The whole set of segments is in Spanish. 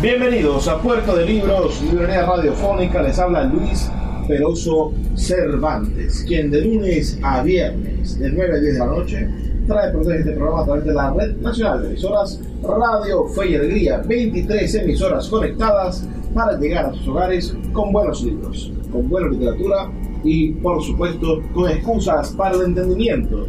Bienvenidos a Puerto de Libros, librería radiofónica. Les habla Luis Peroso Cervantes, quien de lunes a viernes, de 9 a 10 de la noche, trae por este programa a través de la Red Nacional de Emisoras Radio Fe y Alegría. 23 emisoras conectadas para llegar a sus hogares con buenos libros, con buena literatura y, por supuesto, con excusas para el entendimiento,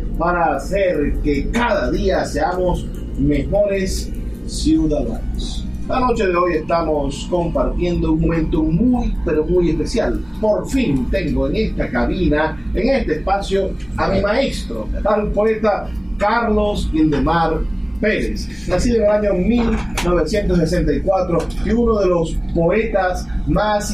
para hacer que cada día seamos mejores ciudadanos. La noche de hoy estamos compartiendo un momento muy, pero muy especial. Por fin tengo en esta cabina, en este espacio, a mi maestro, al poeta Carlos Indemar Pérez, nacido en el año 1964 y uno de los poetas más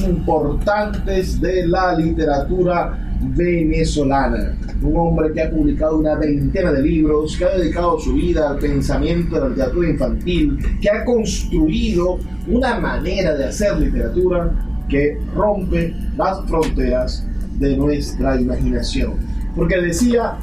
importantes de la literatura venezolana. Un hombre que ha publicado una veintena de libros, que ha dedicado su vida al pensamiento de la literatura infantil, que ha construido una manera de hacer literatura que rompe las fronteras de nuestra imaginación. Porque decía,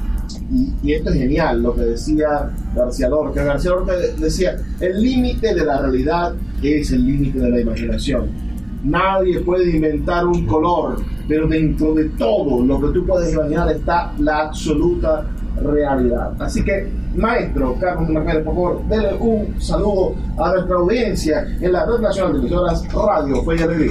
y, esto es genial, lo que decía García Lorca, García Lorca decía, el límite de la realidad es el límite de la imaginación Nadie puede inventar un color, pero dentro de todo lo que tú puedes imaginar está la absoluta realidad. Así que, maestro Carlos Martínez, por favor, denle un saludo a nuestra audiencia en la Red Nacional de Emisoras Radio. Fe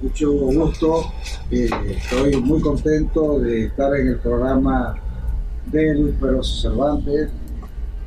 y Mucho gusto, eh, estoy muy contento de estar en el programa de Luis Peroso Cervantes,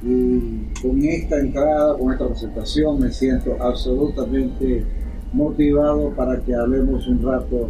y con esta entrada, con esta presentación, me siento absolutamente motivado para que hablemos un rato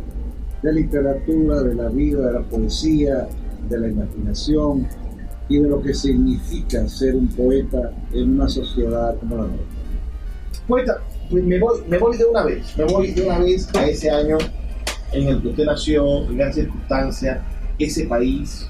de literatura, de la vida, de la poesía, de la imaginación y de lo que significa ser un poeta en una sociedad como la nuestra. Poeta, pues me voy, me voy de una vez, me voy de una vez a ese año en el que usted nació, en gran circunstancia, ese país,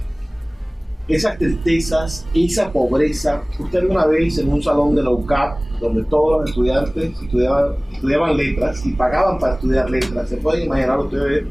esas tristezas, esa pobreza. Usted alguna vez en un salón de la UCAP, donde todos los estudiantes estudiaban, estudiaban letras y pagaban para estudiar letras, se pueden imaginar ustedes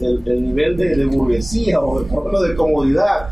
el, el nivel de, de, burguesía o por de comodidad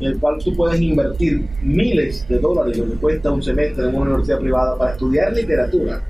en el cual tú puedes invertir miles de dólares, lo que cuesta un semestre en una universidad privada, para estudiar literatura.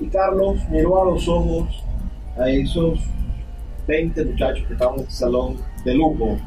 Y Carlos miró a los ojos a esos 20 muchachos que estaban en este salón de lujo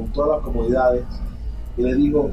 con todas las comodidades, y le digo,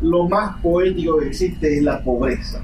lo más poético que existe es la pobreza.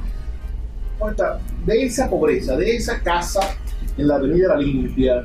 De esa pobreza, de esa casa en la Avenida La Limpia,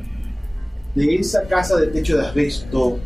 de esa casa de techo de asbesto,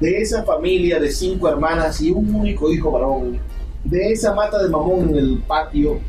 de esa familia de cinco hermanas y un único hijo varón, de esa mata de mamón en el patio,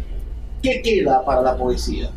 ¿qué queda para la poesía?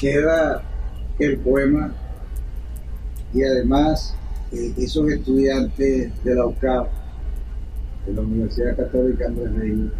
Queda el poema y además eh, esos estudiantes de la UCAP, de la Universidad Católica Andrés Rey,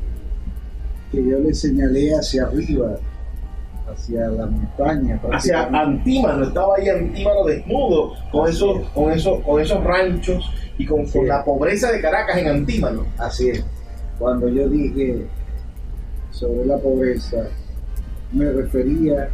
que yo les señalé hacia arriba, hacia la montaña. Hacia Antímano, estaba ahí Antímano desnudo, con esos, con esos, con esos ranchos y con, con la pobreza de Caracas en Antímano. Así es. Cuando yo dije sobre la pobreza, me refería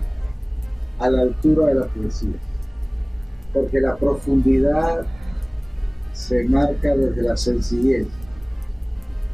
a la altura de la poesía porque la profundidad se marca desde la sencillez.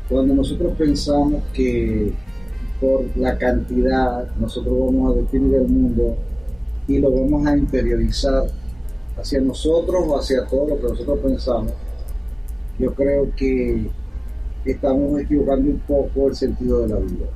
Cuando nosotros pensamos que por la cantidad nosotros vamos a definir el mundo y lo vamos a interiorizar hacia nosotros o hacia todo lo que nosotros pensamos, yo creo que estamos equivocando un poco el sentido de la vida.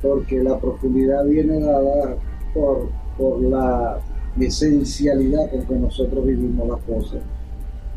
Porque la profundidad viene dada por, por la esencialidad con que nosotros vivimos las cosas.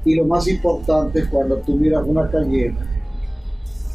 Y lo más importante es cuando tú miras una cayena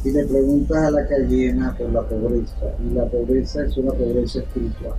y le preguntas a la cayena por la pobreza, y la pobreza es una pobreza espiritual.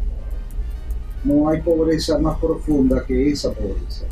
No hay pobreza más profunda que esa pobreza.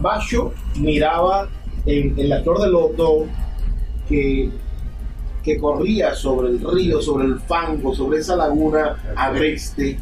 Basho miraba en, la flor de loto que, que corría sobre el río, sobre el fango, sobre esa laguna agreste,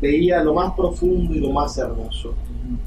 veía lo más profundo y lo más hermoso.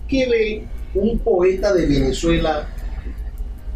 ¿Qué ve un poeta de Venezuela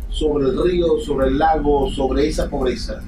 sobre el río, sobre el lago, sobre esa pobreza?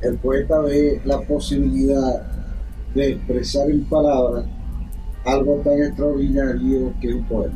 El poeta ve la posibilidad de expresar en palabras algo tan extraordinario que es un poema.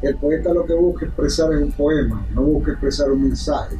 El poeta lo que busca expresar es un poema, no busca expresar un mensaje.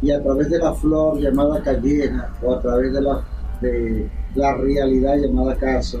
Y a través de la flor llamada cayena o a través de la, de la realidad llamada casa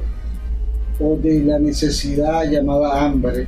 o de la necesidad llamada hambre,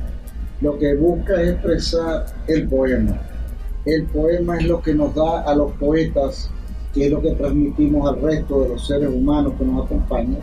lo que busca es expresar el poema. El poema es lo que nos da a los poetas, que es lo que transmitimos al resto de los seres humanos que nos acompañan,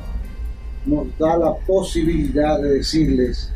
nos da la posibilidad de decirles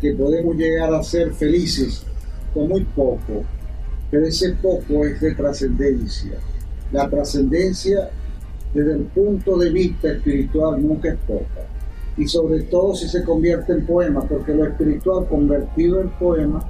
que podemos llegar a ser felices con muy poco, pero ese poco es de trascendencia. La trascendencia desde el punto de vista espiritual nunca es poca y sobre todo si se convierte en poema, porque lo espiritual convertido en poema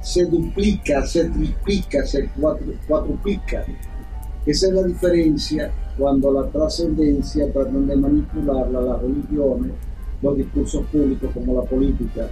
se duplica, se triplica, se cuatruplica. Esa es la diferencia cuando la trascendencia tratan de manipularla las religiones, los discursos públicos como la política.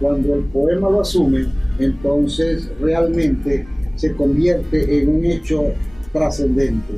Cuando el poema lo asume, entonces realmente se convierte en un hecho trascendente.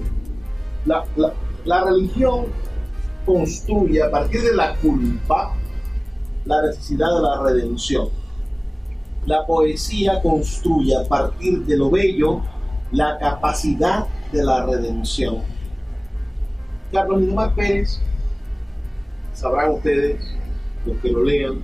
La, la religión construye a partir de la culpa la necesidad de la redención. La poesía construye a partir de lo bello la capacidad de la redención. Carlos Nidomar Pérez, sabrán ustedes, los que lo lean,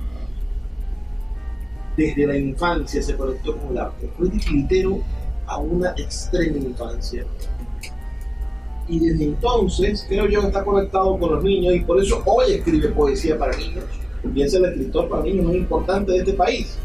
desde la infancia se conectó con el arte. Fue titiritero a una extrema infancia y desde entonces creo yo está conectado con los niños y por eso hoy escribe poesía para niños. Y es el escritor para niños más importante de este país.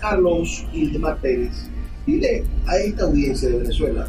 Carlos Ildemar Pérez, dile a esta audiencia de Venezuela,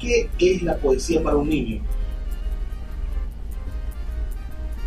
¿qué es la poesía para un niño?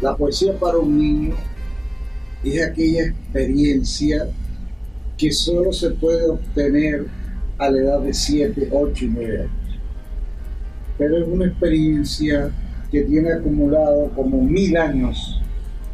La poesía para un niño es aquella experiencia que solo se puede obtener a la edad de 7, 8 y 9 años pero es una experiencia que tiene acumulado como mil años,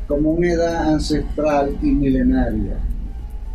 como una edad ancestral y milenaria,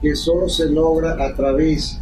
que solo se logra a través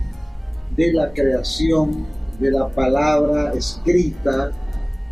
de la creación de la palabra escrita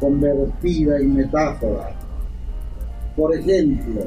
convertida en metáfora. Por ejemplo,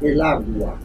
el agua,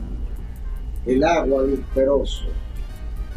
el agua disperoso.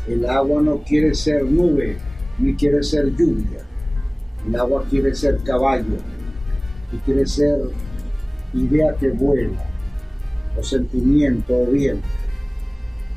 El agua no quiere ser nube ni quiere ser lluvia el agua quiere ser caballo y quiere ser idea que vuela, o sentimiento, o viento.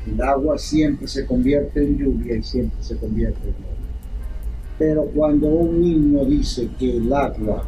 El agua siempre se convierte en lluvia y siempre se convierte en lluvia. Pero cuando un niño dice que el agua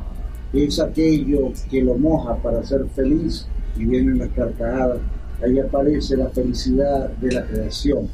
es aquello que lo moja para ser feliz y vienen las carcajadas, ahí aparece la felicidad de la creación.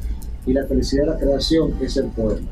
Y la felicidad de la creación es el poema.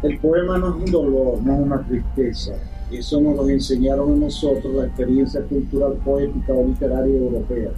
El poema no es un dolor, no es una tristeza. Eso nos lo enseñaron a nosotros la experiencia cultural, poética o literaria europea.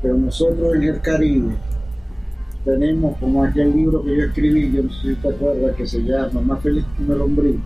Pero nosotros en el Caribe tenemos como aquel libro que yo escribí, yo no sé si te acuerdas, que se llama Más feliz que un lombriz,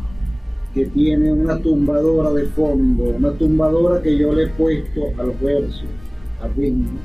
que tiene una tumbadora de fondo, una tumbadora que yo le he puesto a los versos, a ritmo,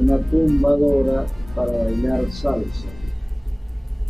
una tumbadora para bailar salsa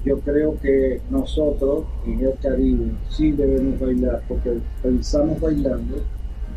yo creo que nosotros en el Caribe sí debemos bailar porque pensamos bailando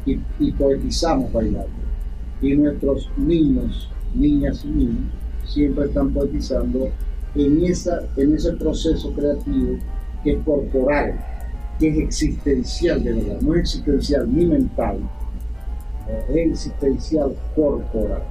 y, poetizamos bailando. Y nuestros niños, niñas y niños siempre están poetizando en, esa, en ese proceso creativo que es corporal, que es existencial de verdad, no es existencial ni mental, es existencial corporal,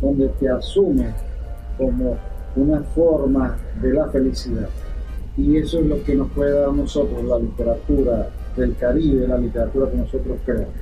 donde te asumes como una forma de la felicidad. Y eso es lo que nos puede dar a nosotros la literatura del Caribe, la literatura que nosotros creamos.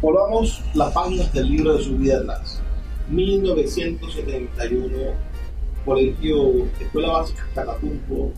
Volvamos las páginas del libro de su vida atrás. 1971, colegio, escuela básica Catapulco,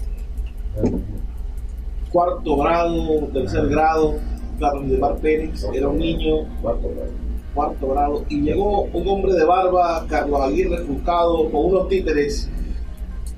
cuarto grado, tercer grado, Carlos de Mar Pérez, era un niño, cuarto grado, cuarto grado, y llegó un hombre de barba, Carlos Aguirre Fuscado, con unos títeres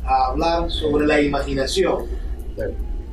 a hablar sobre la imaginación.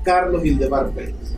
Carlos Hildemar Pérez.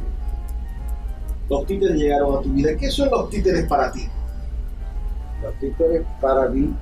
Los títeres llegaron a tu vida. ¿Qué son los títeres para ti? Los títeres para mí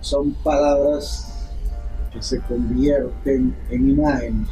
son palabras que se convierten en imágenes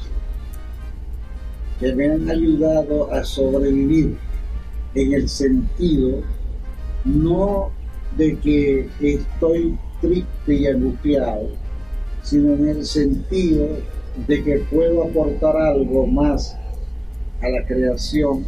que me han ayudado a sobrevivir en el sentido no de que estoy triste y angustiado, sino en el sentido de que puedo aportar algo más a la creación.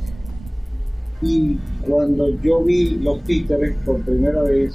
Y cuando yo vi los títeres por primera vez,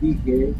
dije,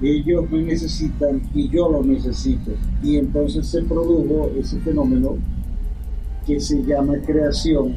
ellos me necesitan y yo los necesito. Y entonces se produjo ese fenómeno que se llama creación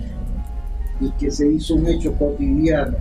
y que se hizo un hecho cotidiano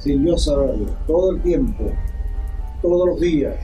sin yo saberlo. Todo el tiempo, todos los días,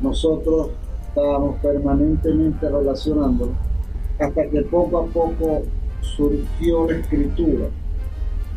nosotros estábamos permanentemente relacionando hasta que poco a poco surgió la escritura.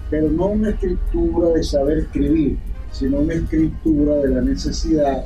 Pero no una escritura de saber escribir, sino una escritura de la necesidad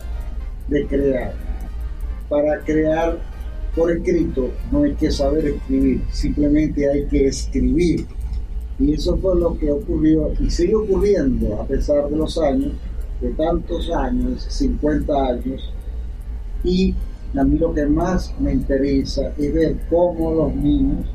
de crear. Para crear por escrito no hay que saber escribir, simplemente hay que escribir. Y eso fue lo que ocurrió y sigue ocurriendo a pesar de los años, de tantos años, 50 años. Y a mí lo que más me interesa es ver cómo los niños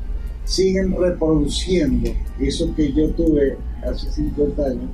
siguen reproduciendo eso que yo tuve hace 50 años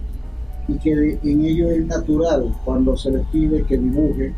y que en ellos es natural cuando se les pide que dibujen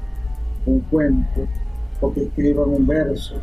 un cuento, o que escriban un verso.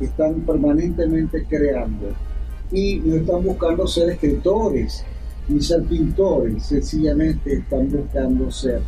Están permanentemente creando y no están buscando ser escritores ni ser pintores, sencillamente están buscando ser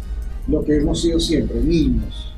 lo que hemos sido siempre, niños,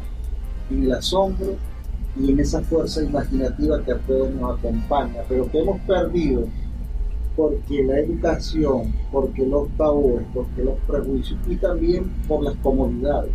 en el asombro y en esa fuerza imaginativa que a todos nos acompaña, pero que hemos perdido porque la educación, porque los tabúes, porque los prejuicios y también por las comodidades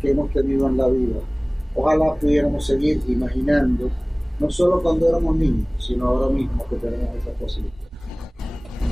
que hemos tenido en la vida. Ojalá pudiéramos seguir imaginando, no solo cuando éramos niños, sino ahora mismo que tenemos esa posibilidad.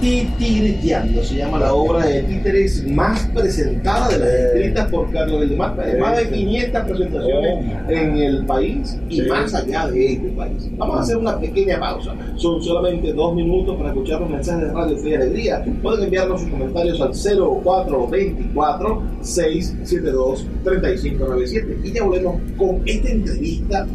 Titireteando se llama la obra de títeres más presentada de las escritas por Carlos del Mar. Más de 500 presentaciones en el país y más allá de este país. Vamos a hacer una pequeña pausa. Son solamente dos minutos para escuchar los mensajes de Radio Fe y Alegría. Pueden enviarnos sus comentarios al 0424 672 3597 y ya volvemos con esta entrevista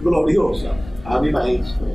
gloriosa a mi maestro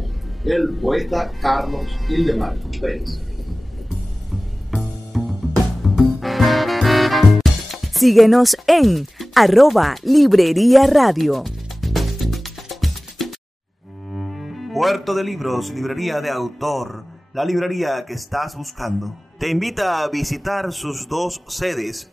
el poeta Carlos Hildemar Pérez. Síguenos en arroba Librería Radio. Puerto de Libros, librería de autor, la librería que estás buscando. Te invita a visitar sus dos sedes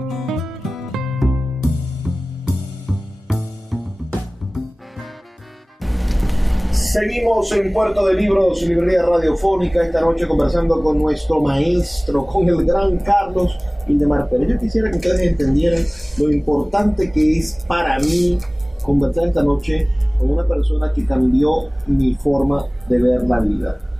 Seguimos en Puerto de Libros, librería radiofónica, esta noche conversando con nuestro maestro, con el gran Carlos Indemar Pérez. Yo quisiera que ustedes entendieran lo importante que es para mí conversar esta noche con una persona que cambió mi forma de ver la vida,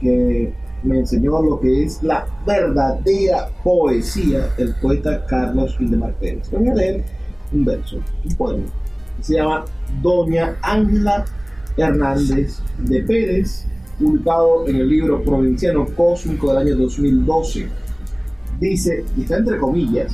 que me enseñó lo que es la verdadera poesía del poeta Carlos Vildemar Pérez. Voy a leer un verso, un poema. Se llama Doña Ángela Hernández de Pérez, publicado en el libro Provinciano Cósmico del año 2012. Dice, y está entre comillas,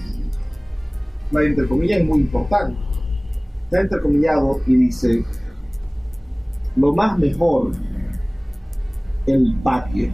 la entre comillas es muy importante, está entrecomillado y dice, lo más mejor, el patio.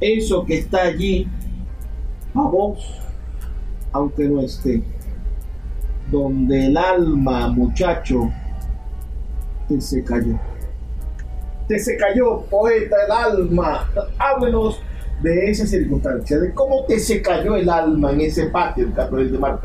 Eso que está allí, a vos, aunque no esté, donde el alma, muchacho, te se cayó. Te se cayó, poeta, el alma. Háblenos de esa circunstancia, de cómo te se cayó el alma en ese patio, el Carlos de Mar.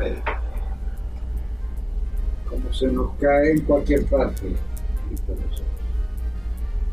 Como se nos cae en cualquier parte.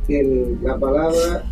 El, la palabra,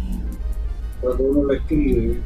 cuando uno la escribe,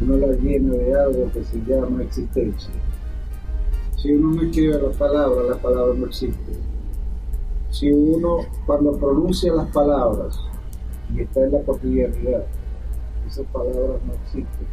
uno la llena de algo que se llama existencia. Si uno no escribe la palabra, la palabra no existe. Si uno, cuando pronuncia las palabras y está en la cotidianidad, esas palabras no existen,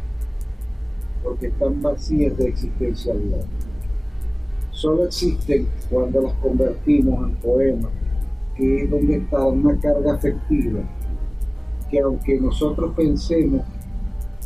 porque están vacías de existencialidad. Solo existen cuando las convertimos en poemas, que es donde está una carga afectiva, que aunque nosotros pensemos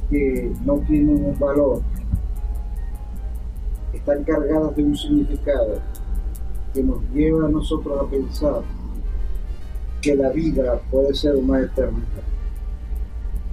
que no tienen un valor, están cargadas de un significado que nos lleva a nosotros a pensar que la vida puede ser una eternidad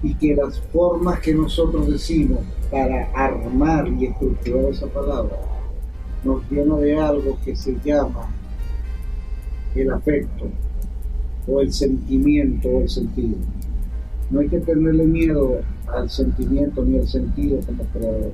y que las formas que nosotros decimos para armar y estructurar esa palabra nos llena de algo que se llama el afecto o el sentimiento o el sentido. No hay que tenerle miedo al sentimiento ni al sentido como creador.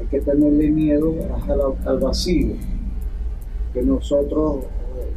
Hay que tenerle miedo al, vacío que nosotros eh,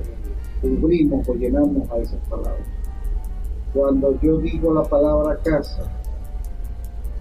cubrimos o llenamos a esas palabras. Cuando yo digo la palabra casa,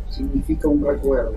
significa un recuerdo.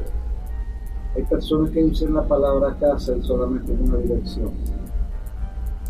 Hay personas que dicen la palabra casa y solamente en una dirección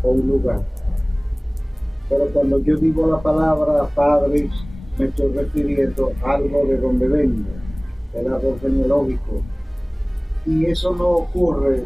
o un lugar. Pero cuando yo digo la palabra padre, me estoy refiriendo a algo de donde vengo, el árbol genealógico. Y eso no ocurre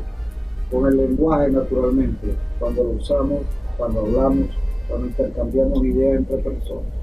con el lenguaje naturalmente, cuando lo usamos, cuando hablamos, cuando intercambiamos ideas entre personas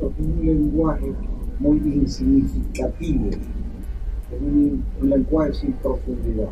es un lenguaje muy insignificativo, es un, lenguaje sin profundidad.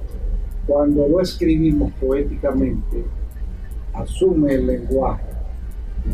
Cuando lo escribimos poéticamente, asume el lenguaje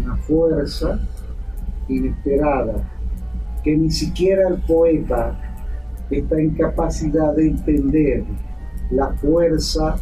una fuerza inesperada que ni siquiera el poeta está en capacidad de entender la fuerza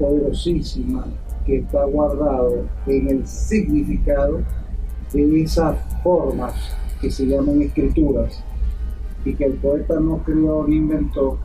poderosísima que está guardado en el significado de esas formas que se llaman escrituras y que el poeta no creó ni inventó,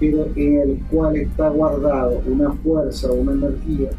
pero en el cual está guardado una fuerza, una energía,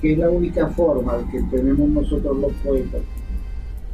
que es la única forma que tenemos nosotros los poetas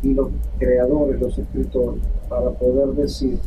y los creadores, los escritores, para poder decir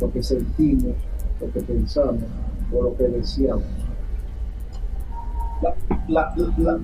lo que sentimos, lo que pensamos o lo que deseamos. La,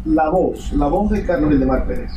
la, voz, la voz de Carlos Valdemar Pérez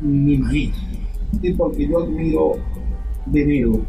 mi marido, y porque yo admiro Venero.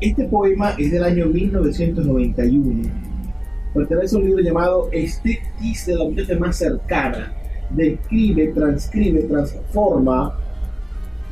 Este poema es del año 1991. Pertenece a un libro llamado Estetis de la muchacha más cercana. Describe, transcribe, transforma.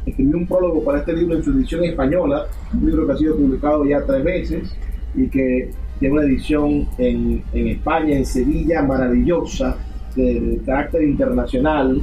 Escribió un prólogo para este libro en su edición española, un libro que ha sido publicado ya tres veces y que tiene una edición en, en España, en Sevilla, maravillosa, de carácter internacional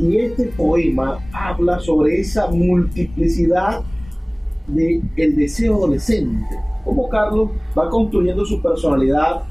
y este poema habla sobre esa multiplicidad del el deseo adolescente. Como Carlos va construyendo su personalidad,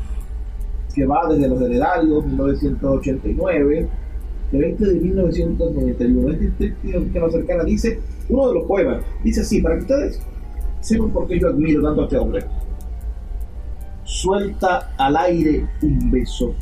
que va desde los heredarios, 1989, pero este de 1991. Este que nos cercana dice, uno de los poemas, dice así, para que ustedes sepan por qué yo admiro tanto a este hombre. Suelta al aire un beso.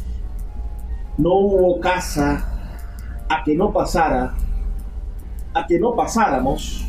No hubo casa a que no pasara, a que no pasáramos,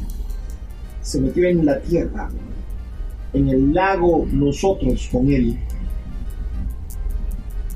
se metió en la tierra, en el lago nosotros con él.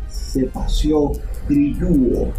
Se paseó grillúo.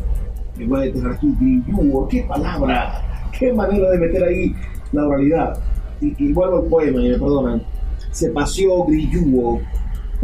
Me voy a dejar aquí, grillúo, qué palabra, qué manera de meter ahí la oralidad, y, vuelvo al poema y me perdonan, se paseó grillúo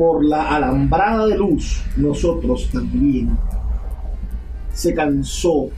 por la alambrada de luz, nosotros también. Se cansó,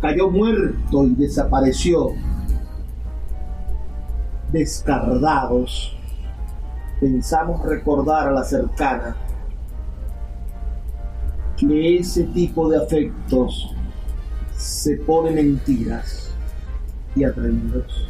cayó muerto y desapareció. Descardados, pensamos recordar a la cercana que ese tipo de afectos se pone mentiras y atrevidos.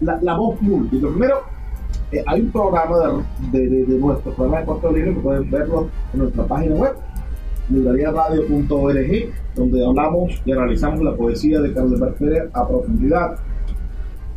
La, la voz múltiple. Primero, eh, hay un programa de, nuestro programa de Puerto Libre que pueden verlo en nuestra página web, librariaradio.org, donde hablamos y analizamos la poesía de Carlos Pérez a profundidad.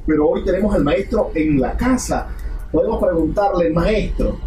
Pero hoy tenemos al maestro en la casa. Podemos preguntarle, maestro,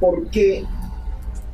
¿por qué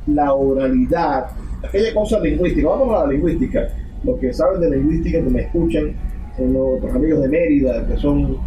la oralidad, aquella cosa lingüística, vamos a la lingüística, los que saben de lingüística que me escuchan son nuestros amigos de Mérida, que son,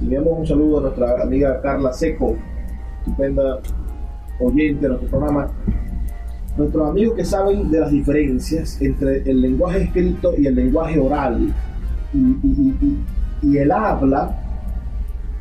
enviamos un saludo a nuestra amiga Carla Seco, estupenda oyente de nuestro programa, nuestros amigos que saben de las diferencias entre el lenguaje escrito y el lenguaje oral y el habla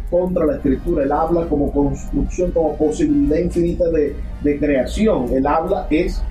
contra la escritura, el habla como construcción, como posibilidad infinita de, creación. El habla es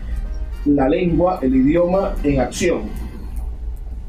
la lengua, el idioma en acción.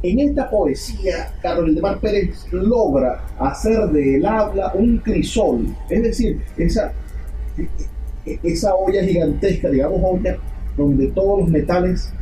En esta poesía, Carlos Mar Pérez logra hacer del habla un crisol, es decir, esa, olla gigantesca, digamos olla, donde todos los metales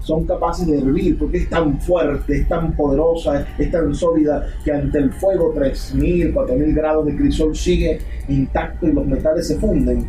son capaces de hervir porque es tan fuerte, es tan poderosa, es tan sólida que ante el fuego 3.000, 4.000 grados de crisol sigue intacto y los metales se funden.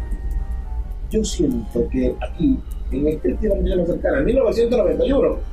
Yo siento que aquí, en este tiempo más cercana, en 1991,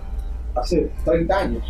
hace 30 años,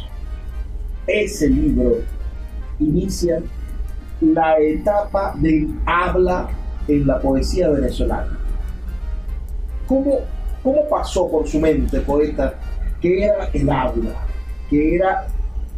ese libro inicia la etapa del habla en la poesía venezolana. ¿Cómo ¿Cómo pasó por su mente, poeta, que era el habla, que era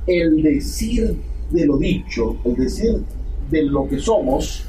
el decir de lo dicho, el decir de lo que somos,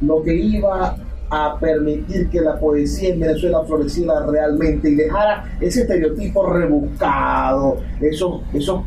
lo que iba a permitir que la poesía en Venezuela floreciera realmente y dejara ese estereotipo rebuscado, esos, esos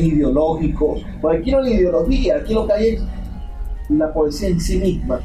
ideológicos. Porque aquí no hay ideología, aquí lo que hay es la poesía en sí misma.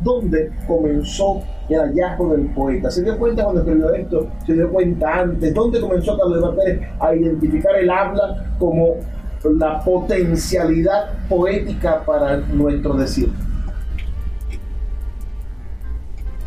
¿Dónde comenzó el hallazgo del poeta. ¿Se dio cuenta cuando escribió esto? ¿Se dio cuenta antes? ¿Dónde comenzó Carlos Pérez a identificar el habla como la potencialidad poética para nuestro decir?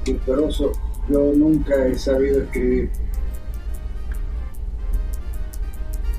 Yo nunca he sabido escribir.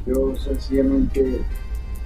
Yo sencillamente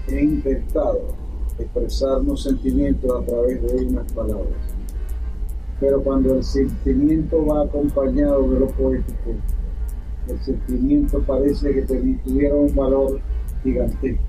he intentado expresar unos sentimientos a través de unas palabras pero cuando el sentimiento va acompañado de lo poético, el sentimiento parece que tuviera un valor gigantesco.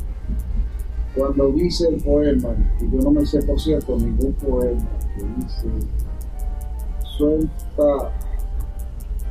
Cuando dice el poema, y yo no me sé por cierto ningún poema que dice, suelta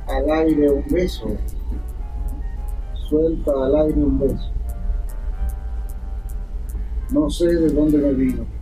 al aire un beso, suelta al aire un beso. No sé de dónde me vino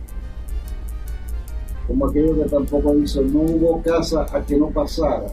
como aquello que tampoco dice, no hubo casa a que no pasara.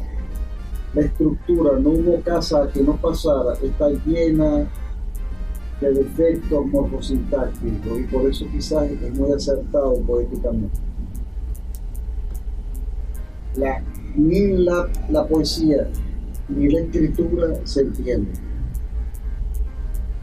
La estructura, no hubo casa a que no pasara, está llena de defectos morfosintácticos y por eso quizás es muy acertado poéticamente. La, ni la, la poesía ni la escritura se entienden.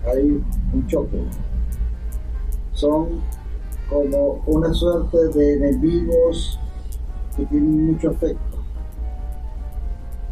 Hay un choque. Son como una suerte de enemigos que tienen mucho afecto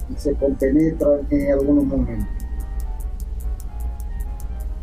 y se compenetran en algunos momentos.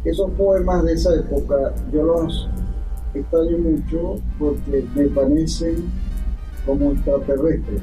Esos poemas de esa época yo los extraño mucho porque me parecen como extraterrestres.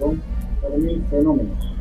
Son para mí fenómenos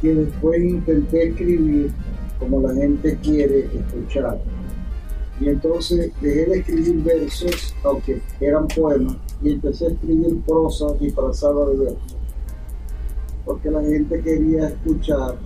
que después intenté escribir como la gente quiere escuchar y entonces dejé de escribir versos, aunque eran poemas, y empecé a escribir prosa disfrazada de versos. Porque la gente quería escuchar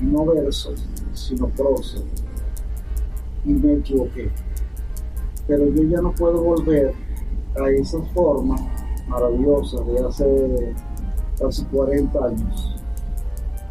no versos, sino prosa. Y me equivoqué. Pero yo ya no puedo volver a esas formas maravillosas de hace casi 40 años.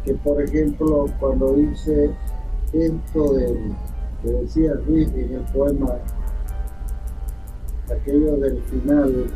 Que por ejemplo, cuando hice esto de Te decía Luis en el poema, aquello del final,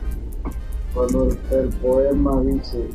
cuando el, poema dice,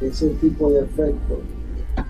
ese tipo de afecto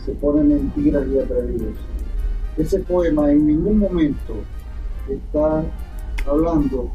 se pone mentiras y atrevidos. Ese poema en ningún momento está hablando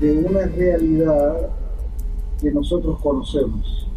de una realidad que nosotros conocemos.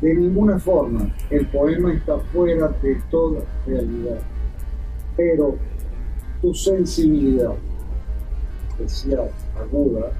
De ninguna forma el poema está fuera de toda realidad, pero tu sensibilidad especial, aguda,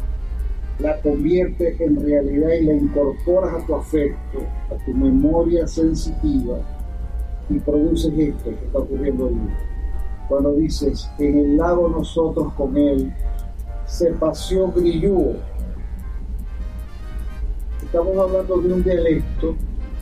la convierte en realidad y la incorporas a tu afecto, a tu memoria sensitiva y produces esto que está ocurriendo ahí. Cuando dices, en el lago nosotros con él, se paseó grillúo. Estamos hablando de un dialecto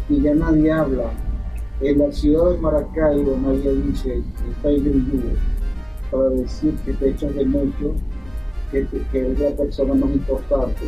y ya nadie habla. En la ciudad de Maracaibo nadie dice, está el grillúo, para decir que te echas de mucho que, es la persona más importante.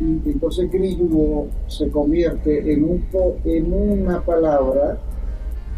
Y entonces Grillo se convierte en, un en una palabra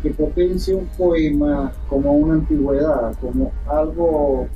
que potencia un poema como una antigüedad, como algo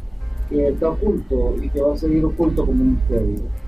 que está oculto y que va a seguir oculto como un misterio.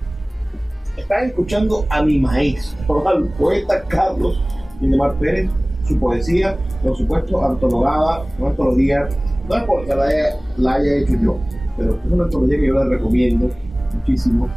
Están escuchando a mi maestro, al poeta Carlos Indemar Pérez, su poesía, por supuesto, antologada, una antología, no es porque la la haya hecho yo, pero es una antología que yo les recomiendo muchísimo.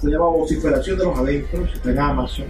Se llama Vociferación de los Adentros, está en Amazon.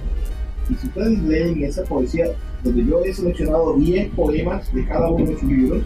Y si ustedes leen esa poesía, donde yo he seleccionado 10 poemas de cada uno de sus libros,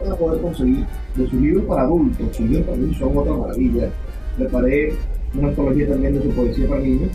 van a poder conseguir de sus libros para adultos. Sus libros para niños son otra maravilla. Preparé una antología también de su poesía para niños,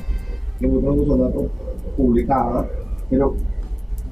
que pronto son datos publicada. Pero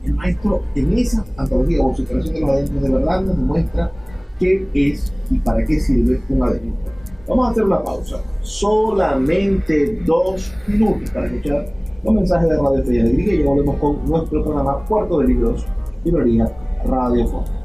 el maestro en esa antología, Vociferación de los Adentros, de verdad nos muestra qué es y para qué sirve un adentro. Vamos a hacer una pausa, solamente dos minutos para escuchar los mensajes de Radio Fe y Alegría y volvemos con nuestro programa Puerto de Libros, Librería Radio Fon.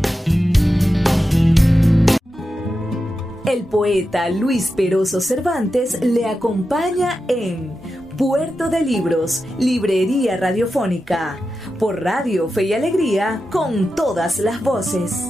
El poeta Luis Peroso Cervantes le acompaña en Puerto de Libros, Librería Radiofónica, por Radio Fe y Alegría, con todas las voces.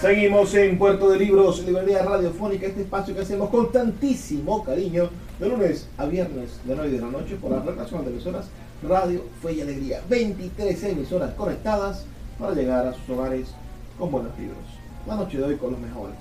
Seguimos en Puerto de Libros, Librería Radiofónica, este espacio que hacemos con tantísimo cariño de lunes a viernes de 9 de la noche por la relación de emisoras Radio Fe y Alegría. 23 emisoras conectadas para llegar a sus hogares con buenos libros. La noche de hoy con los mejores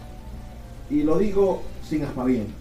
y lo digo sin aspavientos.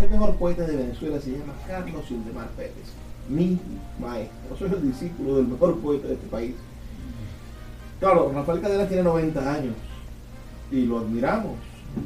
El mejor poeta de Venezuela se llama Carlos Ildemar Pérez, mi maestro. Soy el discípulo del mejor poeta de este país. Claro, Rafael Cadena tiene 90 años y lo admiramos,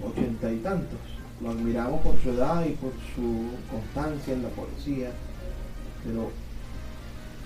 ochenta y tantos. Lo admiramos por su edad y por su constancia en la poesía, pero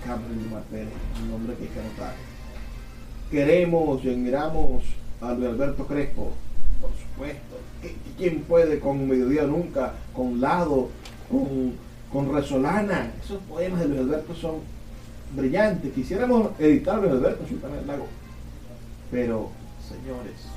Carlos Ildemar Pérez es un nombre que hay que anotar. Queremos y admiramos a Luis Alberto Crespo, por supuesto. ¿Quién puede con Mediodía Nunca, con Lado, con, con Resolana? Esos poemas de Luis Alberto son brillantes. Quisiéramos editar a Luis Alberto Sultana del Lago. Pero, señores,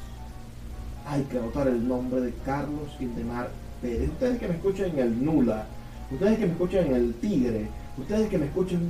hay que anotar el nombre de Carlos Indemar Pérez. Ustedes que me escuchan en el Nula, ustedes que me escuchan en el Tigre, ustedes que me escuchan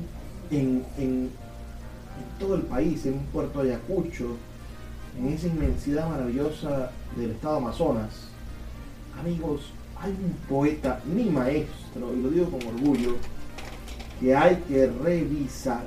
en, en, en todo el país, en Puerto Ayacucho, en esa inmensidad maravillosa del estado Amazonas. Amigos, hay un poeta, mi maestro, y lo digo con orgullo, que hay que revisar.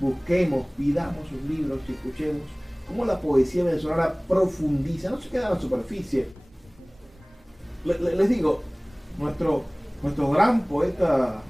Busquemos, pidamos sus libros y escuchemos cómo la poesía venezolana profundiza, no se queda en la superficie, les digo, nuestro, nuestro gran poeta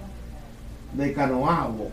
de Canoabo,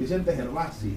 Vicente Gervasi,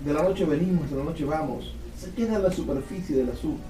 de la noche venimos, de la noche vamos, se queda en la superficie del asunto.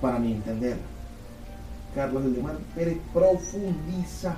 Para mi entender, Carlos Mar Pérez profundiza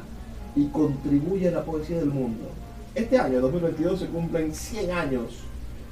y contribuye a la poesía del mundo. Este año, 2022, se cumplen 100 años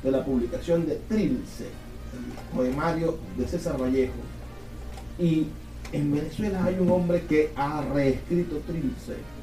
de la publicación de Trilce, el poemario de César Vallejo. Y en Venezuela hay un hombre que ha reescrito Trilce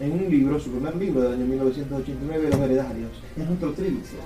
en un libro, su primer libro del año 1989, Los Heredarios. Es nuestro Trilce.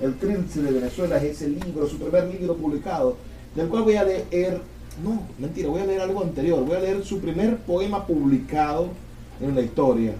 El Trilce de Venezuela es ese libro, su primer libro publicado, del cual voy a leer, no, mentira, voy a leer algo anterior, voy a leer su primer poema publicado en la historia.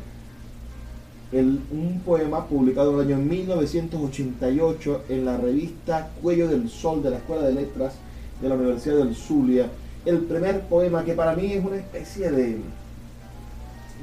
un poema publicado en el año 1988 en la revista Cuello del Sol de la Escuela de Letras de la Universidad del Zulia. El primer poema que para mí es una especie de,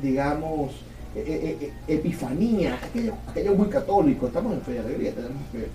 digamos, e, e, e, epifanía, aquello, aquello, muy católico, estamos en fe y alegría, tenemos que,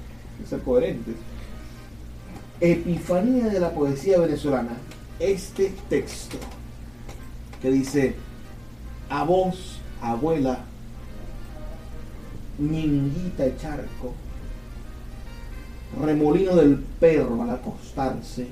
ser coherentes. Epifanía de la poesía venezolana, este texto que dice, a vos, abuela, ñinguita de charco, remolino del perro al acostarse,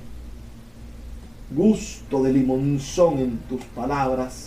gusto de limonzón en tus palabras,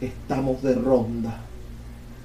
estamos de ronda,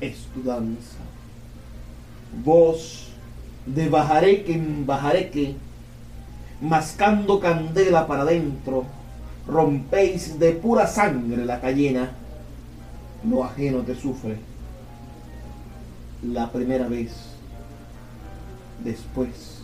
es tu danza. Vos de bajareque en bajareque, mascando candela para adentro, rompéis de pura sangre la cayena, lo ajeno te sufre. La primera vez, después,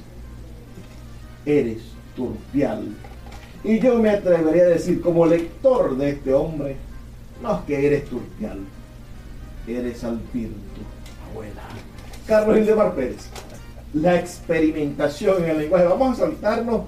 eres turpial. Y yo me atrevería a decir, como lector de este hombre, no es que eres turpial, eres alpirto, abuela. Carlos Hildemar Pérez, la experimentación en el lenguaje. Vamos a saltarnos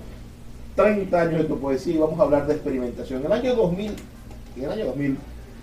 30 años de tu poesía y vamos a hablar de experimentación. En el año 2000, en el año 2000,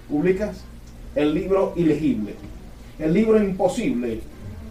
publicas el libro Ilegible, el libro Imposible,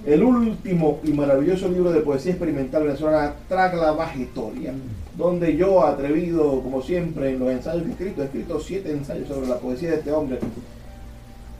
el último y maravilloso libro de poesía experimental venezolana, Tragla Vagetoria, donde yo, atrevido como siempre en los ensayos que he escrito, he escrito siete ensayos sobre la poesía de este hombre,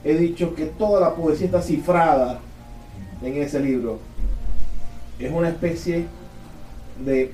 he dicho que toda la poesía está cifrada en ese libro. Es una especie de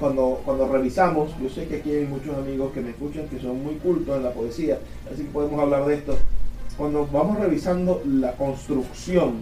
cuando, cuando revisamos, yo sé que aquí hay muchos amigos que me escuchan que son muy cultos en la poesía, así que podemos hablar de esto. Cuando vamos revisando la construcción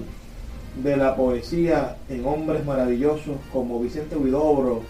de la poesía en hombres maravillosos como Vicente Huidobro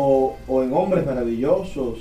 o, en hombres maravillosos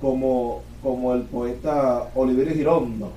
como, como el poeta Oliverio Girondo,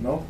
¿no?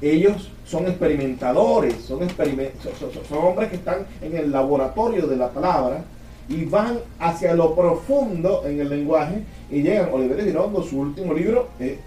Ellos son experimentadores, son, son hombres que están en el laboratorio de la palabra y van hacia lo profundo en el lenguaje y llegan. Oliverio Girondo, su último libro, es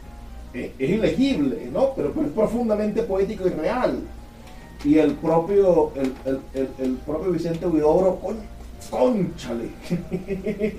ilegible, ¿no? Pero, es profundamente poético y real. Y el propio, el, propio Vicente Huidobro, con, conchale.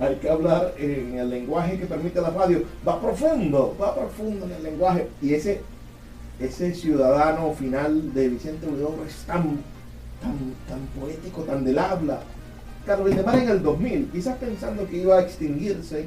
Hay que hablar en el lenguaje que permite la radio. Va profundo, va profundo en el lenguaje. Y ese, ese ciudadano final de Vicente Huidobro es tan, tan, tan poético, tan del habla Carlos Valdemar en el 2000, quizás pensando que iba a extinguirse,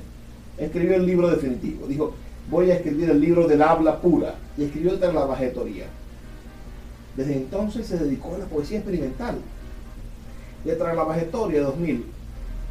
escribió el libro definitivo. Dijo, voy a escribir el libro del habla pura. Y escribió de la Bajetoría. Desde entonces se dedicó a la poesía experimental. De tras la Bajetoria 2000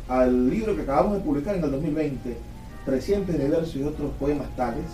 al libro que acabamos de publicar en el 2020, 300 de versos y otros poemas tales,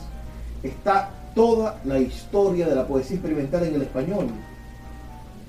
está toda la historia de la poesía experimental en el español.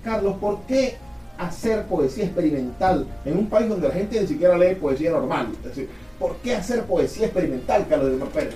Carlos, ¿por qué hacer poesía experimental en un país donde la gente ni siquiera lee poesía normal? Es decir, ¿por qué hacer poesía experimental, Carlos de Pérez?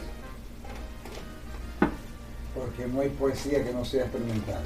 Porque no hay poesía que no sea experimental.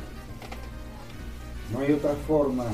No hay otra forma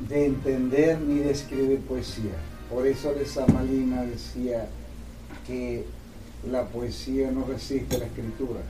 de entender ni de escribir poesía. Por eso de Samalina decía que la poesía no resiste la escritura.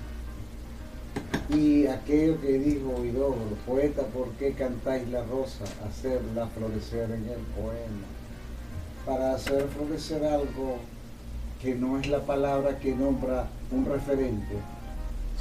Y aquello que dijo Huidobro, poeta, ¿por qué cantáis la rosa? Hacerla florecer en el poema. Para hacer florecer algo que no es la palabra que nombra un referente,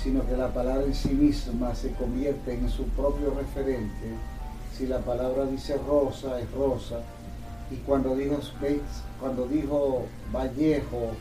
sino que la palabra en sí misma se convierte en su propio referente. Si la palabra dice rosa, es rosa. Y cuando dijo, cuando dijo Vallejo,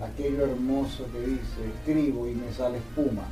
aquello hermoso que dice, escribo y me sale espuma.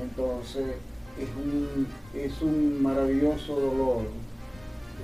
Entonces es un, es un maravilloso dolor,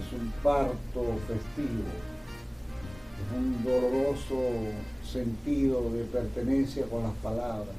es un parto festivo, es un doloroso sentido de pertenencia con las palabras,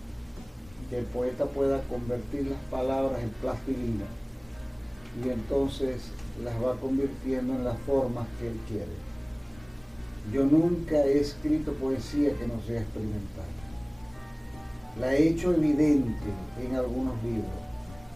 que el poeta pueda convertir las palabras en plastilina y entonces las va convirtiendo en las formas que él quiere. Yo nunca he escrito poesía que no sea experimental. La he hecho evidente en algunos libros,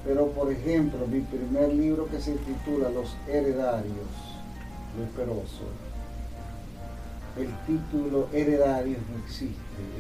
pero por ejemplo, mi primer libro que se titula Los Heredarios, Luis Peroso, el título heredarios no existe,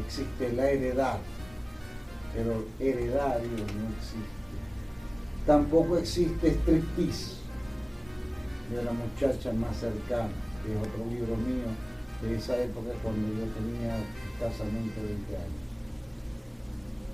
existe la heredad, pero heredario no existe. Tampoco existe striptease de la muchacha más cercana, que es otro libro mío de esa época cuando yo tenía escasamente 20 años.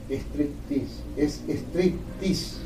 Striptease, es striptease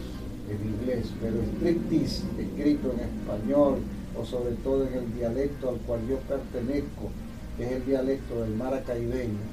en inglés, pero striptease escrito en español o sobre todo en el dialecto al cual yo pertenezco, que es el dialecto del maracaibeño,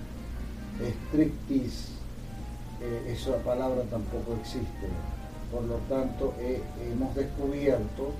striptease, eh, esa palabra tampoco existe. Por lo tanto, hemos descubierto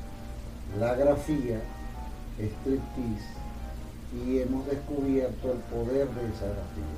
la grafía, striptease, y hemos descubierto el poder de esa grafía.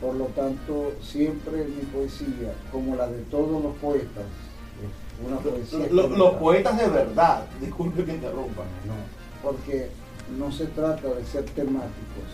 Por lo tanto, siempre mi poesía, como la de todos los poetas, es una poesía. Los, poetas de verdad, disculpe que interrumpa. No, porque no se trata de ser temáticos,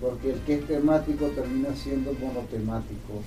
porque el que es temático termina siendo monotemático,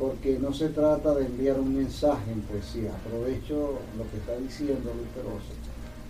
porque no se trata de enviar un mensaje en poesía. Aprovecho lo que está diciendo Luis Peroso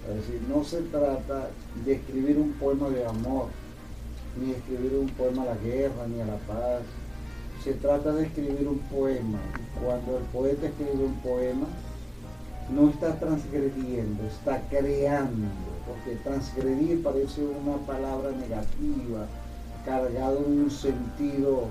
es decir, no se trata de escribir un poema de amor, ni escribir un poema a la guerra, ni a la paz. Se trata de escribir un poema. Cuando el poeta escribe un poema, no está transgrediendo, está creando, porque transgredir parece una palabra negativa, cargado en un sentido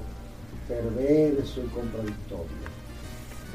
perverso y contradictorio.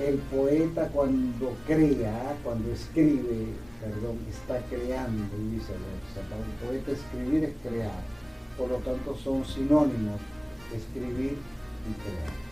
El poeta cuando crea, cuando escribe, perdón, está creando y viceversa. Para un poeta escribir es crear. Por lo tanto son sinónimos escribir y crear.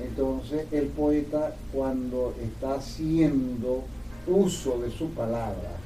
Entonces el poeta cuando está haciendo uso de su palabra,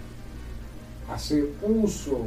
hace uso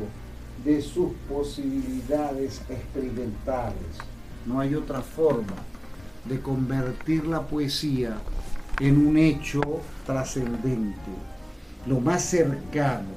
de sus posibilidades experimentales. No hay otra forma de convertir la poesía en un hecho trascendente lo más cercano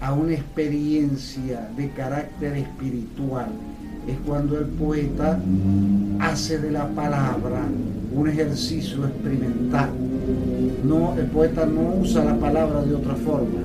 a una experiencia de carácter espiritual es cuando el poeta hace de la palabra un ejercicio experimental. No, el poeta no usa la palabra de otra forma,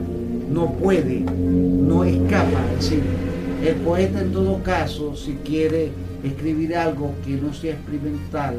no puede, no escapa. Es el poeta en todo caso, si quiere escribir algo que no sea experimental,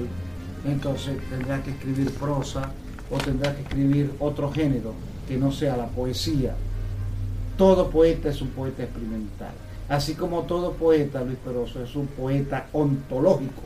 entonces tendrá que escribir prosa o tendrá que escribir otro género que no sea la poesía. Todo poeta es un poeta experimental. Así como todo poeta, Luis Peroso, es un poeta ontológico,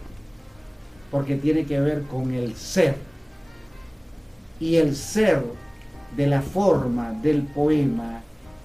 porque tiene que ver con el ser. Y el ser de la forma del poema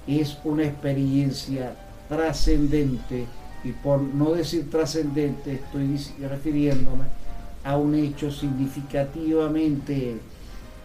es una experiencia trascendente, y por no decir trascendente, estoy refiriéndome a un hecho significativamente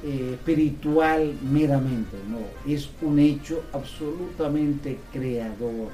eh, espiritual meramente, no, es un hecho absolutamente creador,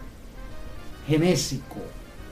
genésico,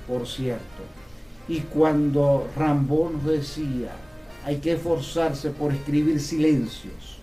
por cierto. Y cuando Rambo nos decía, hay que esforzarse por escribir silencios,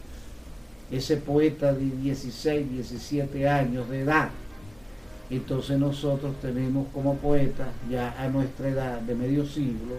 ese poeta de 16, 17 años de edad, entonces nosotros tenemos como poetas, ya a nuestra edad de medio siglo,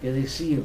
que decir,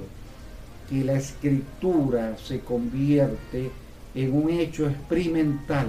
que la escritura se convierte en un hecho experimental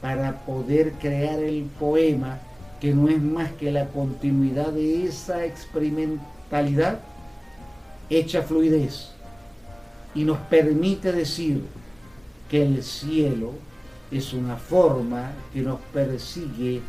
para poder crear el poema que no es más que la continuidad de esa experimentalidad hecha fluidez. Y nos permite decir que el cielo es una forma que nos persigue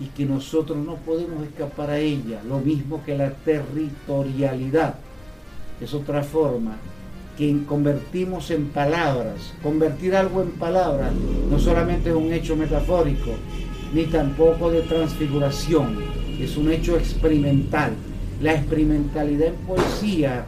y que nosotros no podemos escapar a ella, lo mismo que la territorialidad es otra forma que convertimos en palabras. Convertir algo en palabras no solamente es un hecho metafórico, ni tampoco de transfiguración. Es un hecho experimental. La experimentalidad en poesía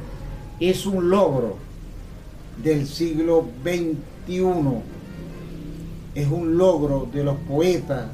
es un logro del siglo XXI. Es un logro de los poetas,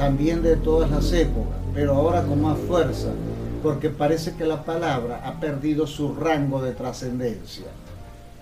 también de todas las épocas, pero ahora con más fuerza, porque parece que la palabra ha perdido su rango de trascendencia.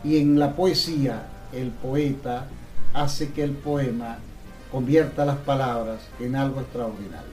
Y en la poesía, el poeta hace que el poema convierta las palabras en algo extraordinario.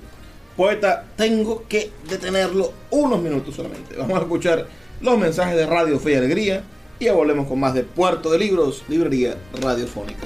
Poeta, tengo que detenerlo unos minutos solamente. Vamos a escuchar los mensajes de Radio Fe y Alegría y ya volvemos con más de Puerto de Libros, Librería Radiofónica.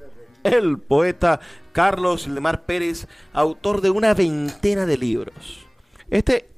el poeta Carlos Lemar Pérez, autor de una veintena de libros. Este,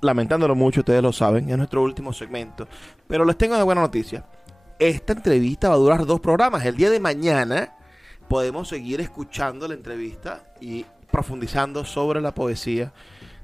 lamentándolo mucho, ustedes lo saben, es nuestro último segmento, pero les tengo una buena noticia. Esta entrevista va a durar dos programas. El día de mañana podemos seguir escuchando la entrevista y profundizando sobre la poesía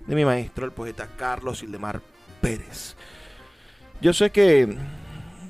de mi maestro, el poeta Carlos Ildemar Pérez. Yo sé que,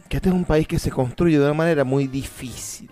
que este es un país que se construye de una manera muy difícil.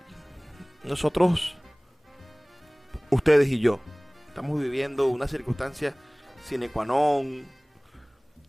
Nosotros, ustedes y yo, estamos viviendo una circunstancia sine qua non.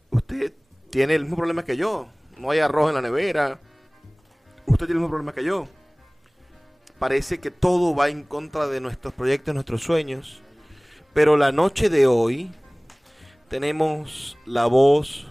Usted tiene el mismo problema que yo. No hay arroz en la nevera. Usted tiene el mismo problema que yo. Parece que todo va en contra de nuestros proyectos, nuestros sueños. Pero la noche de hoy tenemos la voz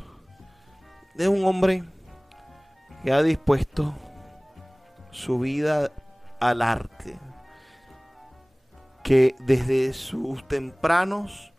de un hombre que ha dispuesto su vida al arte, que desde sus tempranos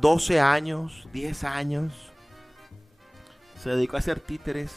12 años, 10 años, se dedicó a hacer títeres,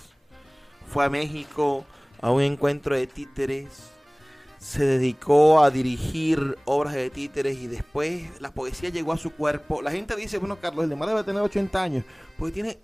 fue a México a un encuentro de títeres, se dedicó a dirigir obras de títeres y después la poesía llegó a su cuerpo. La gente dice, bueno, Carlos, el demás debe tener 80 años, porque tiene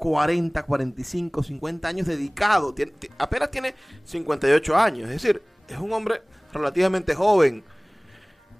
40, 45, 50 años dedicado. Tiene, apenas tiene 58 años. Es decir, es un hombre relativamente joven.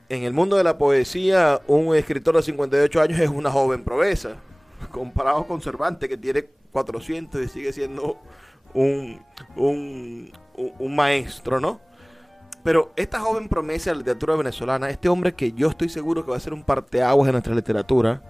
En el mundo de la poesía, un escritor de 58 años es una joven proveza. Comparado con Cervantes, que tiene 400 y sigue siendo un, un, maestro, ¿no? Pero esta joven promesa de la literatura venezolana, este hombre que yo estoy seguro que va a ser un parteaguas en nuestra literatura,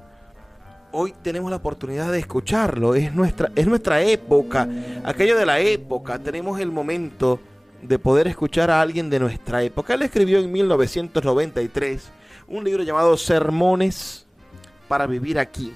hoy tenemos la oportunidad de escucharlo. Es nuestra, es nuestra época, aquello de la época. Tenemos el momento de poder escuchar a alguien de nuestra época. Él escribió en 1993 un libro llamado Sermones para vivir aquí.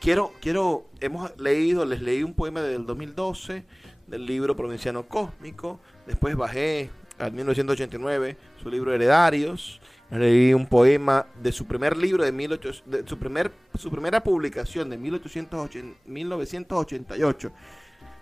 Quiero, quiero, hemos leído, les leí un poema del 2012 del libro Provinciano Cósmico. Después bajé al 1989 su libro Heredarios leí un poema de su primer libro, de, 18, de su, primer, su primera publicación de 1880, 1988.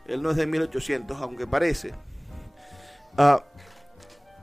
Él no es de 1800, aunque parece. Uh,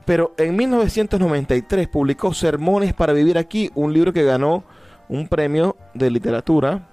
pero en 1993 publicó Sermones para Vivir Aquí, un libro que ganó un premio de literatura.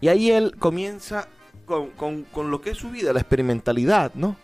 Y ahí él comienza con, con, con lo que es su vida, la experimentalidad, ¿no?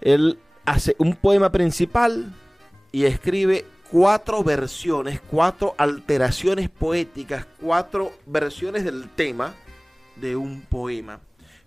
Él hace un poema principal y escribe cuatro versiones, cuatro alteraciones poéticas, cuatro versiones del tema de un poema.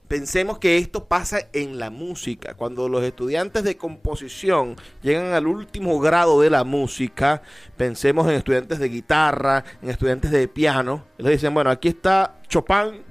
Pensemos que esto pasa en la música. Cuando los estudiantes de composición llegan al último grado de la música, pensemos en estudiantes de guitarra, en estudiantes de piano. Les dicen, bueno, aquí está Chopin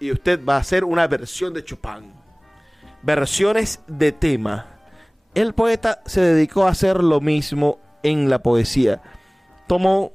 y usted va a hacer una versión de Chopin. Versiones de tema. El poeta se dedicó a hacer lo mismo en la poesía. Tomó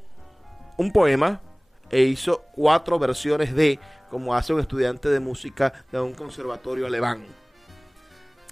un poema e hizo cuatro versiones de, como hace un estudiante de música de un conservatorio alemán.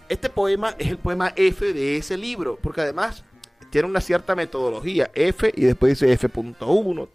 Este poema es el poema F de ese libro, porque además tiene una cierta metodología, F y después dice F.1.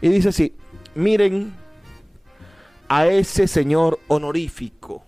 Y dice así, miren a ese señor honorífico.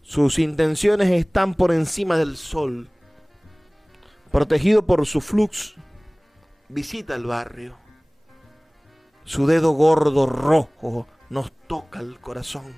Sus intenciones están por encima del sol. Protegido por su flux, visita el barrio. Su dedo gordo rojo nos toca el corazón.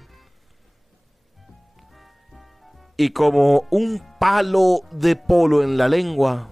Y como un palo de polo en la lengua,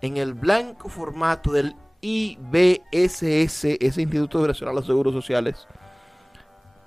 en el blanco formato del IBSS, ese Instituto Nacional de Seguros Sociales,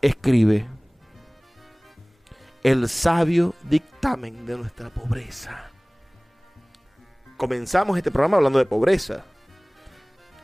escribe el sabio dictamen de nuestra pobreza. Comenzamos este programa hablando de pobreza.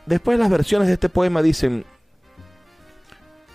Después las versiones de este poema dicen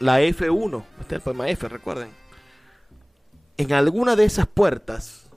la F1, este es el poema F, recuerden. En alguna de esas puertas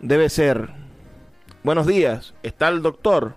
debe ser, buenos días, está el doctor.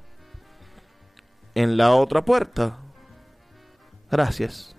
En la otra puerta, gracias.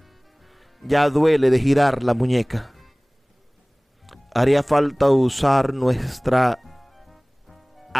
Ya duele de girar la muñeca. Haría falta usar nuestra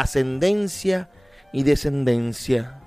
ascendencia y descendencia.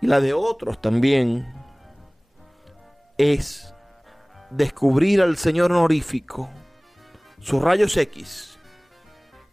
Y la de otros también es descubrir al Señor honorífico, sus rayos X.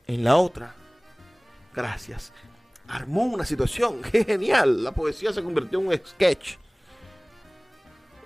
En la otra, gracias. Armó una situación genial. La poesía se convirtió en un sketch.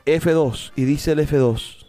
F2, y dice el F2,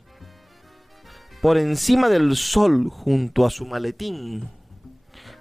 por encima del sol junto a su maletín,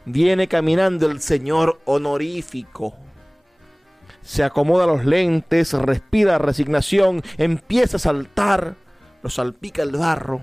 viene caminando el señor honorífico se acomoda los lentes, respira resignación, empieza a saltar, lo salpica el barro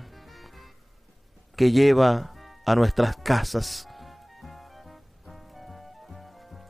que lleva a nuestras casas.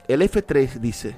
El F3 dice,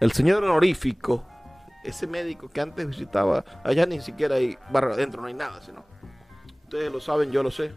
el señor honorífico, ese médico que antes visitaba, allá ni siquiera hay barro adentro, no hay nada, sino. Ustedes lo saben, yo lo sé.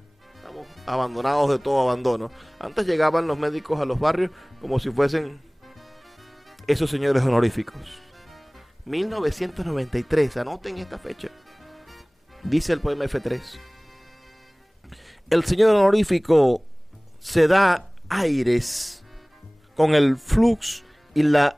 Abandonados de todo abandono. Antes llegaban los médicos a los barrios como si fuesen esos señores honoríficos. 1993, anoten esta fecha. Dice el poema F3. El señor honorífico se da aires con el flux y la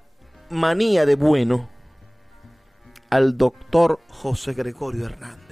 manía de bueno al doctor José Gregorio Hernández.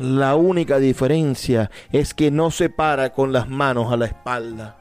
La única diferencia es que no se para con las manos a la espalda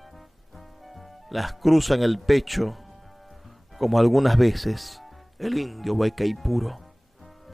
las cruza en el pecho, como algunas veces el indio puro.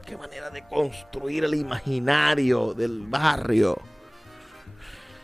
Qué manera de construir el imaginario del barrio.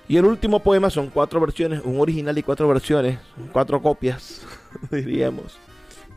Y el último poema son cuatro versiones, un original y cuatro versiones, cuatro copias, diríamos.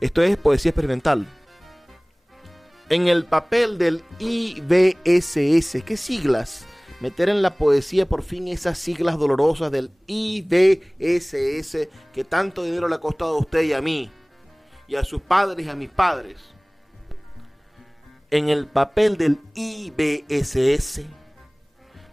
Esto es poesía experimental. En el papel del IBSS, ¿qué siglas? meter en la poesía por fin esas siglas dolorosas del IBSS que tanto dinero le ha costado a usted y a mí, y a sus padres y a mis padres. En el papel del IBSS,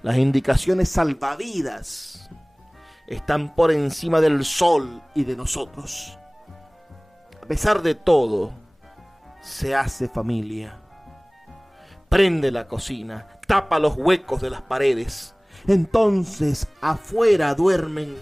las indicaciones salvavidas están por encima del sol y de nosotros. A pesar de todo, se hace familia. Prende la cocina, tapa los huecos de las paredes. Entonces afuera duermen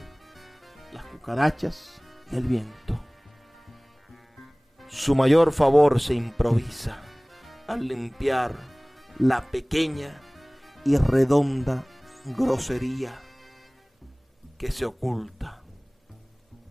las cucarachas y el viento. Su mayor favor se improvisa al limpiar la pequeña y redonda grosería que se oculta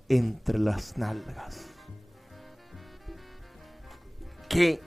entre las nalgas. Qué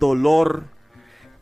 dolor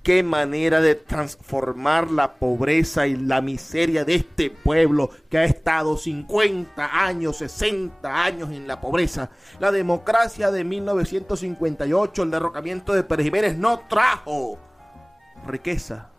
qué manera de transformar la pobreza y la miseria de este pueblo que ha estado 50 años, 60 años en la pobreza. La democracia de 1958, el derrocamiento de Pérez Jiménez no trajo riqueza.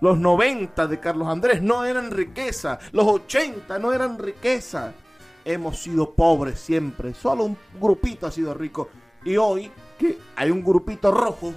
Los 90 de Carlos Andrés no eran riqueza. Los 80 no eran riqueza. Hemos sido pobres siempre. Solo un grupito ha sido rico. Y hoy que hay un grupito rojo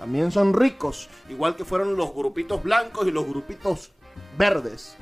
también son ricos, igual que fueron los grupitos blancos y los grupitos verdes.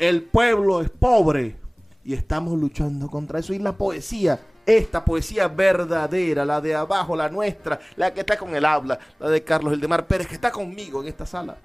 El pueblo es pobre y estamos luchando contra eso. Y la poesía, esta poesía verdadera, la de abajo, la nuestra, la que está con el habla, la de Carlos Eldemar Pérez, que está conmigo en esta sala,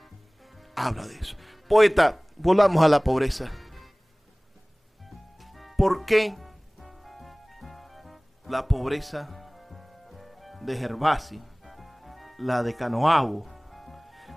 habla de eso. Poeta, volvamos a la pobreza. ¿Por qué la pobreza de Gervasi la de Canoabo,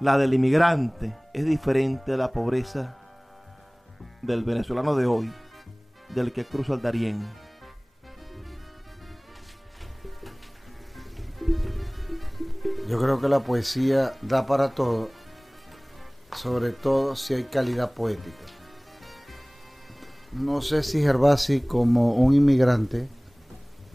La del inmigrante es diferente a la pobreza del venezolano de hoy, del que cruza el Darién. Yo creo que la poesía da para todo, sobre todo si hay calidad poética. No sé si Gervasi como un inmigrante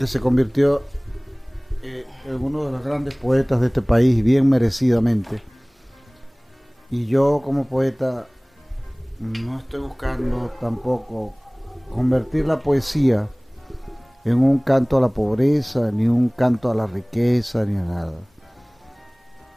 que se convirtió eh, en uno de los grandes poetas de este país, bien merecidamente. Y yo como poeta no estoy buscando tampoco convertir la poesía en un canto a la pobreza, ni un canto a la riqueza, ni a nada.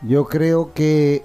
Yo creo que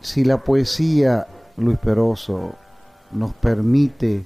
si la poesía, Luis Peroso, nos permite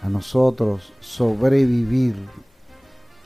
a nosotros sobrevivir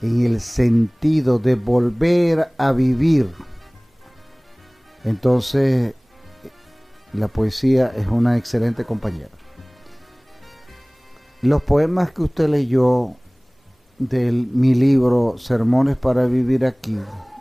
en el sentido de volver a vivir, entonces la poesía es una excelente compañera. Los poemas que usted leyó de mi libro Sermones para Vivir aquí,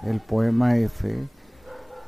el poema F,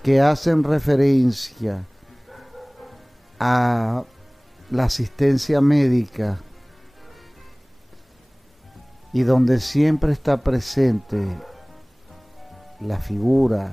que hacen referencia a la asistencia médica y donde siempre está presente la figura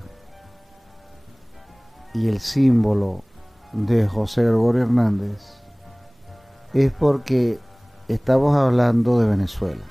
y el símbolo de José Gregorio Hernández, es porque estamos hablando de Venezuela.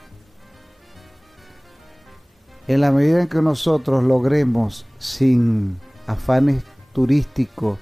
En la medida en que nosotros logremos, sin afanes turísticos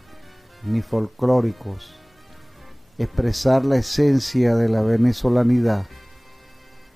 ni folclóricos, expresar la esencia de la venezolanidad,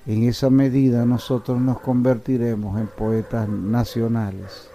en esa medida nosotros nos convertiremos en poetas nacionales,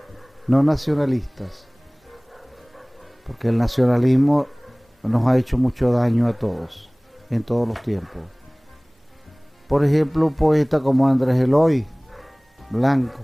no nacionalistas, porque el nacionalismo nos ha hecho mucho daño a todos, en todos los tiempos. Por ejemplo, un poeta como Andrés Eloy, Blanco,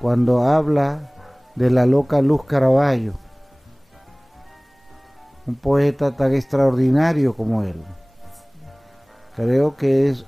cuando habla de la loca Luz Caraballo, un poeta tan extraordinario como él. Creo que es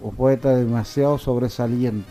un poeta demasiado sobresaliente.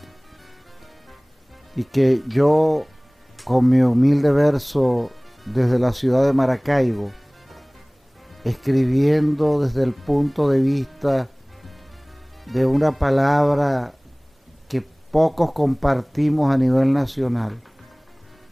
Y que yo con mi humilde verso desde la ciudad de Maracaibo, escribiendo desde el punto de vista de una palabra pocos compartimos a nivel nacional,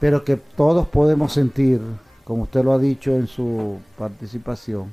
pero que todos podemos sentir, como usted lo ha dicho en su participación,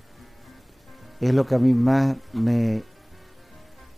es lo que a mí más me,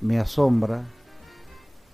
me asombra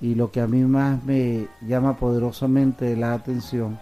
y lo que a mí más me llama poderosamente la atención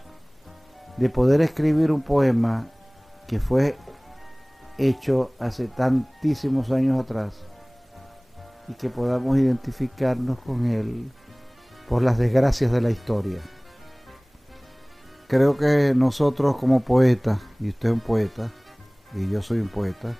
de poder escribir un poema que fue hecho hace tantísimos años atrás y que podamos identificarnos con él por las desgracias de la historia. Creo que nosotros como poetas, y usted es un poeta, y yo soy un poeta,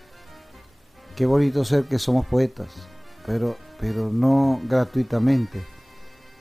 qué bonito ser que somos poetas, pero, pero no gratuitamente.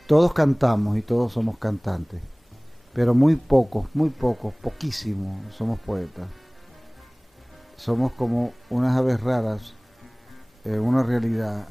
Todos cantamos y todos somos cantantes, pero muy pocos, muy pocos, poquísimos somos poetas. Somos como unas aves raras en una realidad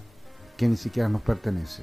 que ni siquiera nos pertenece.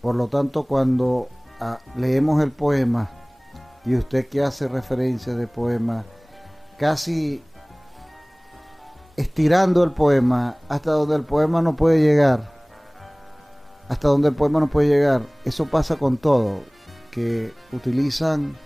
Por lo tanto, cuando ah, leemos el poema y usted que hace referencia de poema, casi estirando el poema hasta donde el poema no puede llegar, hasta donde el poema no puede llegar, eso pasa con todo, que utilizan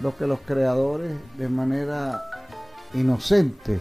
lo que los creadores de manera inocente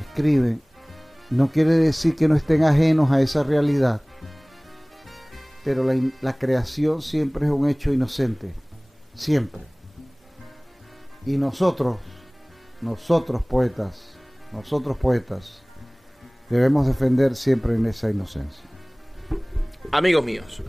escriben, no quiere decir que no estén ajenos a esa realidad pero la, creación siempre es un hecho inocente, siempre. Y nosotros, nosotros poetas, nosotros poetas, debemos defender siempre en esa inocencia. Amigos míos,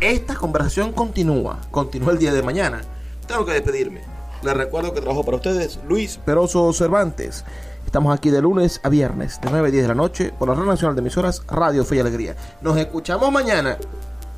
esta conversación continúa, continúa el día de mañana. Tengo que despedirme. Les recuerdo que trabajo para ustedes Luis Peroso Cervantes. Estamos aquí de lunes a viernes, de 9 a 10 de la noche, por la Red Nacional de Emisoras Radio Fe y Alegría. Nos escuchamos mañana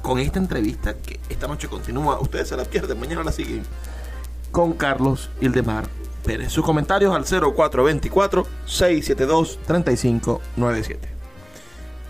con esta entrevista que esta noche continúa. Ustedes se la pierden, mañana la siguen. Con Carlos Ildemar Pérez. Sus comentarios al 0424-672-3597.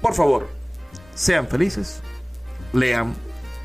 Por favor, sean felices, lean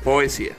poesía.